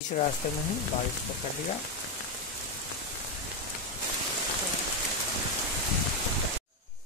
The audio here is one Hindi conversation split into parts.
इस रास्ते में ही बारिश पकड़ लिया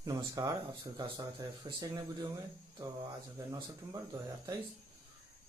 नमस्कार, आप सभी का स्वागत है फिर से एक नए वीडियो में। तो आज हो गया नौ सितंबर 2023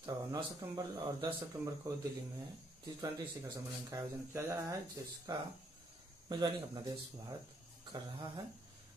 तो 9 सितंबर और 10 सितंबर को दिल्ली में टी ट्वेंटी शिखर सम्मेलन का आयोजन किया जा रहा है, जिसका मेजबानी अपना देश भारत कर रहा है।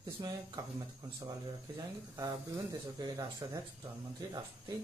इसमें काफ़ी महत्वपूर्ण सवाल रखे जाएँगे तथा विभिन्न देशों के राष्ट्राध्यक्ष, प्रधानमंत्री, राष्ट्रपति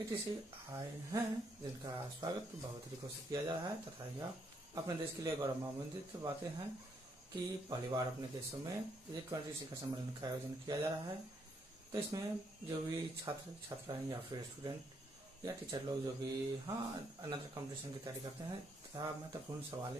एटीसी आए हैं, जिनका स्वागत बहुत तरीकों से किया जा रहा है, तथा यह अपने देश के लिए गौरवान्वित बातें हैं कि पहली बार अपने देशों में जी ट्वेंटी शिखर सम्मेलन का आयोजन किया जा रहा है। तो इसमें जो भी छात्र छात्राएँ या फिर स्टूडेंट या टीचर लोग जो भी हाँ अनदर कंपटीशन की तैयारी करते हैं, तथा महत्वपूर्ण सवाल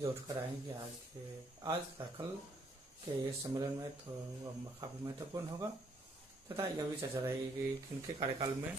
जो उठकर आएँगे आज के, आज तथा कल के इस सम्मेलन में तो काफ़ी महत्वपूर्ण होगा। तथा यह भी चर्चा रहेगी कि इनके कार्यकाल में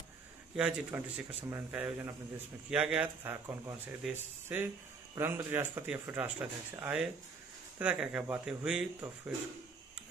यह जी ट्वेंटी शिखर सम्मेलन का आयोजन अपने देश में किया गया तथा कौन कौन से देश से प्रधानमंत्री, राष्ट्रपति या फिर राष्ट्राध्यक्ष आए तथा क्या क्या बातें हुई तो फिर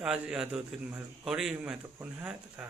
आज यह दो दिन बड़ी ही महत्वपूर्ण है तथा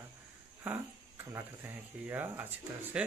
हाँ कामना करते हैं कि यह अच्छी तरह से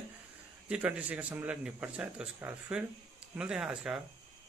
जी ट्वेंटी शिखर सम्मेलन निपट जाए तो उसके बाद फिर मिलते हैं आज का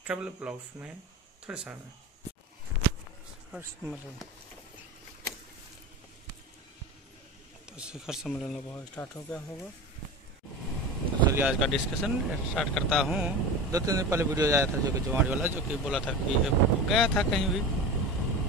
ट्रेवल ब्लॉग्स में थोड़े समय में। तो शिखर सम्मेलन लगभग स्टार्ट हो गया होगा। चलिए आज का डिस्कशन स्टार्ट करता हूँ। दो तीन दिन पहले वीडियो आया था जो कि जुआरी वाला जो कि बोला था कि गया था कहीं भी।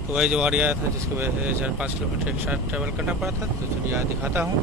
तो वही जुआरी आया था जिसकी वजह से चार पाँच किलोमीटर एक साथ ट्रेवल करना पड़ा था। तो चलिए आज दिखाता हूँ।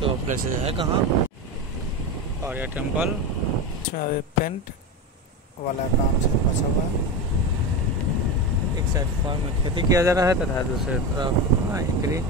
तो प्लेस है कहाँ? और यह टेंपल इसमें अभी पेंट वाला काम से बचा हुआ है। एक साइड फार्म में खेती किया जा रहा है तथा दूसरी तरफ़ एकरी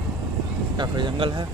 या फिर जंगल है।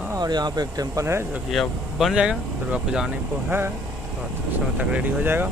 हाँ और यहाँ पे एक टेंपल है जो कि अब बन जाएगा। दुर्गा पूजा आने को है और समय तक रेडी हो जाएगा।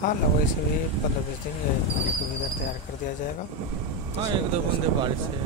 हाँ लगभग इसे भी पंद्रह बीस दिन ये पानी को इधर तैयार कर दिया जाएगा। हाँ एक दो बूंदे बारिश से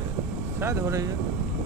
शायद हो रही है।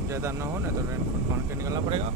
ज़्यादा ना हो ना तो रेन कोट मान के निकलना पड़ेगा।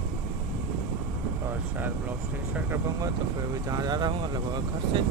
और शायद ब्लॉग से स्टार्ट कर पाऊँगा तो फिर भी जहाँ जा रहा हूँ लगभग घर से।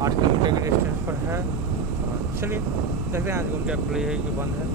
आठ किलोमीटर के डिस्टेंस पर है। चलिए देखते हैं आज गुमटिया खुली है कि बंद है।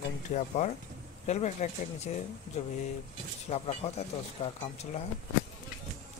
गुमटिया पर रेलवे ट्रैक के नीचे जो भी स्लैब रखा होता है तो उसका काम चल रहा है।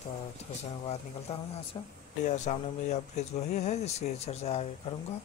तो थोड़ा समय बाद निकलता हूँ यहाँ से। यह सामने में यह ब्रिज वही है, जिसकी चर्चा आगे करूँगा।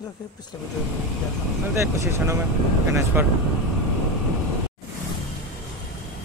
जो कि पिछले वीडियो में किया था। मिलते हैं कुछ ही क्षणों में एन पर।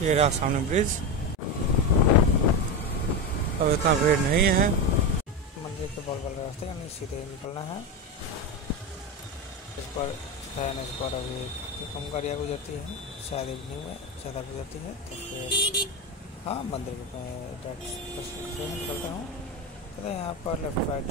ये रहा सामने ब्रिज अब इतना भीड़ नहीं है। मंदिर के बगल वाले रास्ते यानी सीधे निकलना है। इस पर एन एच पर अभी काफ़ी कम गाड़ियाँ गुजरती हैं शायद इवनिंग में ज़्यादा गुजरती है तो फिर हाँ मंदिर में डायरेक्ट से निकलता हूँ। तो यहाँ पर लेफ़्ट राइट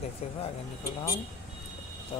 देखते हुए आगे निकल रहा हूँ। तो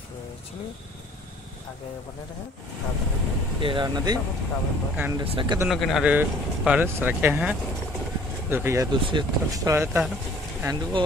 फिर चलिए आगे बने रहे। ये नदी एंड सड़क के दोनों किनारे पर सड़कें हैं जो कि यह दूसरी तरफ़ चला जाता है एंड वो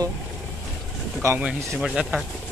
गाँव में ही सिमट जाता है।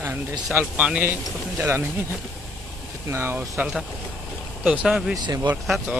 एंड इस साल पानी उतना ज़्यादा नहीं है जितना उस साल था। तो उस समय भी सेम वर्क था तो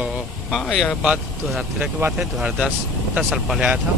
हाँ यह बात दो हज़ार तेरह की बात है, दो हज़ार दस दस साल पहले आया था।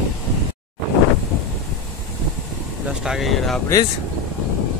जस्ट आगे ये रहा ब्रिज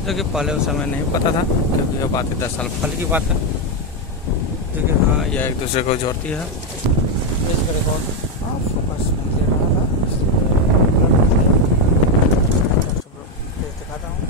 जो कि पहले उस समय नहीं पता था, क्योंकि यह बात है दस साल पहले की बात है। क्योंकि हाँ यह एक दूसरे को जोड़ती है। ब्रिज का रिकॉर्ड हाँ फोकस नहीं दे रहा था इसलिए दिखाता हूँ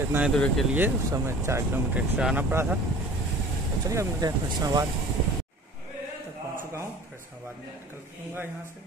बस इतना ही दूर के लिए उस समय चार किलोमीटर एक्स्ट्रा आना पड़ा था तो चलिए अब मुझे फैसलाबाद। तक पहुँच चुका हूँ फैसलाबाद में। निकल दूँगा यहाँ से।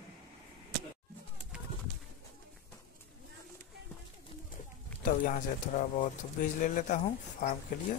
तब तो यहाँ से थोड़ा बहुत बीज ले लेता हूँ फार्म के लिए।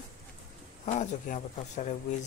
हाँ जो कि यहाँ पे काफ़ी सारे बीज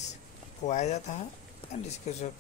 बोया जाता है। एंड इसके जो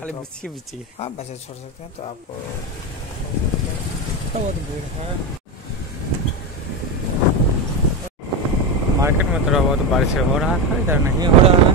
खाली बिछी बिछी हाँ वैसे छोड़ सकते हैं तो आप बहुत भीड़ है। मार्केट में थोड़ा बहुत बारिश हो रहा था, इधर नहीं हो रहा है।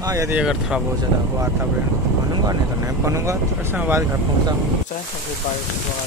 हाँ यदि अगर थोड़ा बहुत ज़्यादा हुआ था वातावरण पहनूँगा नहीं तो नहीं पहनूँगा थोड़ा समय बाद घर पहुँचता हूँ। चाहे क्योंकि बारिश होगा,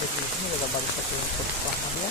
लेकिन इतनी ज़्यादा बारिश का पहना दिया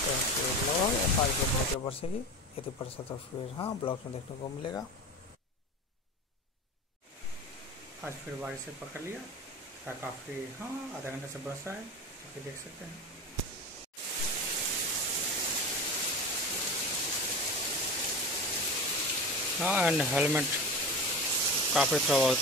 तो फिर बारिश बहुत बरसेगी यदि बरसा तो फिर हाँ ब्लॉक में देखने को मिलेगा। आज फिर बारिश से पकड़ लिया काफ़ी हाँ आधा घंटे से बरसा है देख सकते हैं। एंड हेलमेट काफ़ी थोड़ा बहुत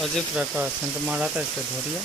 अजीब तरह का सेंट मार था इससे धो दिया।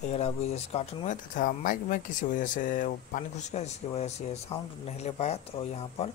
तो यार अभी इस कार्टून में, तथा माइक में किसी वजह से वो पानी घुस गया, इसकी वजह से साउंड नहीं ले पाया। तो यहाँ पर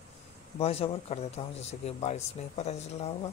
वॉइस ओवर कर देता हूँ, जैसे कि बारिश नहीं पता चल रहा होगा।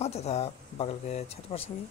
हाँ तथा बगल के छत पर से भी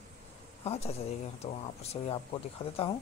हाँ चाचा जी तो वहाँ पर से भी आपको दिखा देता हूँ,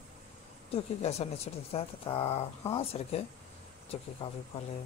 जो कि कैसा नेचर दिखता है, तथा हाँ सड़कें जो कि काफ़ी पहले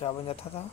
क्या बन जाता था?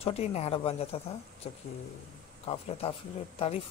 छोटी नहर बन जाता था, जो कि काफ़ी काफ़ी तारीफ़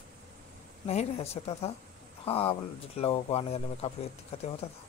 नहीं रह सकता था। हाँ अब लोगों को आने जाने में काफ़ी दिक्कतें होता था।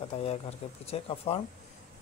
तथा यह घर के पीछे का फार्म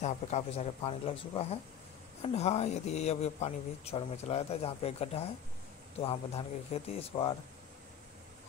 जहाँ पे काफ़ी सारे पानी लग चुका है। एंड हाँ यदि अभी पानी भी चौड़ में चला जाता है जहाँ पे एक गड्ढा है तो वहाँ पर धान की खेती इस बार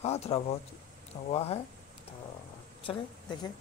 हाँ थोड़ा बहुत हुआ है। तो चलिए, देखिए।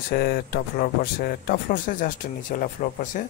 से टॉप फ्लोर पर से टॉप फ्लोर से जस्ट नीचे वाला फ्लोर पर से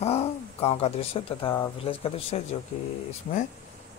हाँ गाँव का दृश्य तथा विलेज का दृश्य जो कि इसमें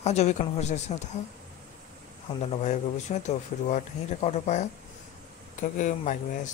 हाँ जो भी कन्वर्सेशन था, हम दोनों भाइयों के बीच में तो फिर वह नहीं रिकॉर्ड हो पाया, क्योंकि माइक में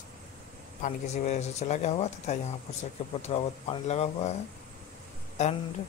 पानी किसी वजह से चला गया हुआ तथा यहाँ पर सड़क के ऊपर थोड़ा बहुत पानी लगा हुआ है। एंड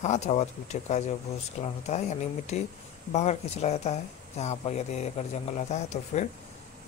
हाँ थोड़ा बहुत मिट्टी का जो भूस्खलन होता है, यानी मिट्टी बाहर के चला जाता है, जहाँ पर यदि अगर जंगल रहता है तो फिर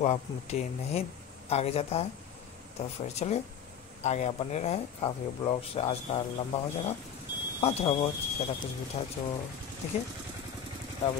वह मिट्टी नहीं आगे जाता है। तो फिर चलिए आगे आप बने रहे। काफ़ी ब्लॉग्स आज का लंबा हो जाएगा। हाँ थोड़ा बहुत ज़्यादा कुछ भी था जो देखिए, अब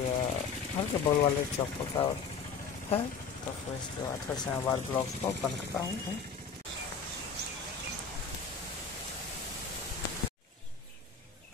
घर के बगल वाले चौक का है। तो फिर इसके बाद फिर से बाद ब्लॉग्स को बंद करता हूँ।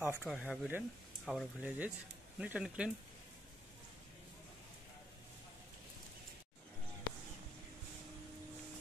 After heavy rain our village is neat and clean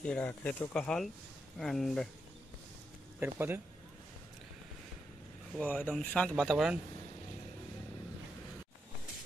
ये रहा खेतों का हाल एंड पेड़ पौधे। वह एकदम शांत वातावरण।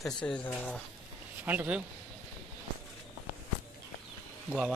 This is front view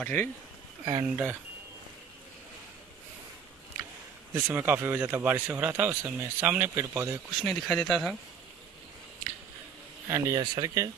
tree and जिस समय काफ़ी वजह था बारिश हो रहा था, उस समय सामने पेड़ पौधे कुछ नहीं दिखाई देता था। एंड यह सड़कें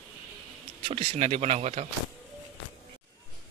छोटी सी नदी बना हुआ था।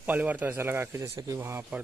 पहली बार तो ऐसा लगा कि जैसे कि वहाँ पर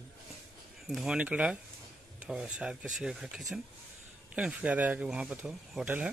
धुआँ निकल रहा है। तो शायद किसी के घर किचन लेकिन फिर याद आया कि वहाँ पर तो होटल है।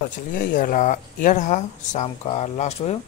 तो चलिए, यह रहा यह रहा शाम का लास्ट व्यू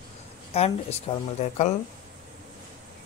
एंड इसके बाद मिलते हैं कल।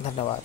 धन्यवाद।